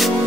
you.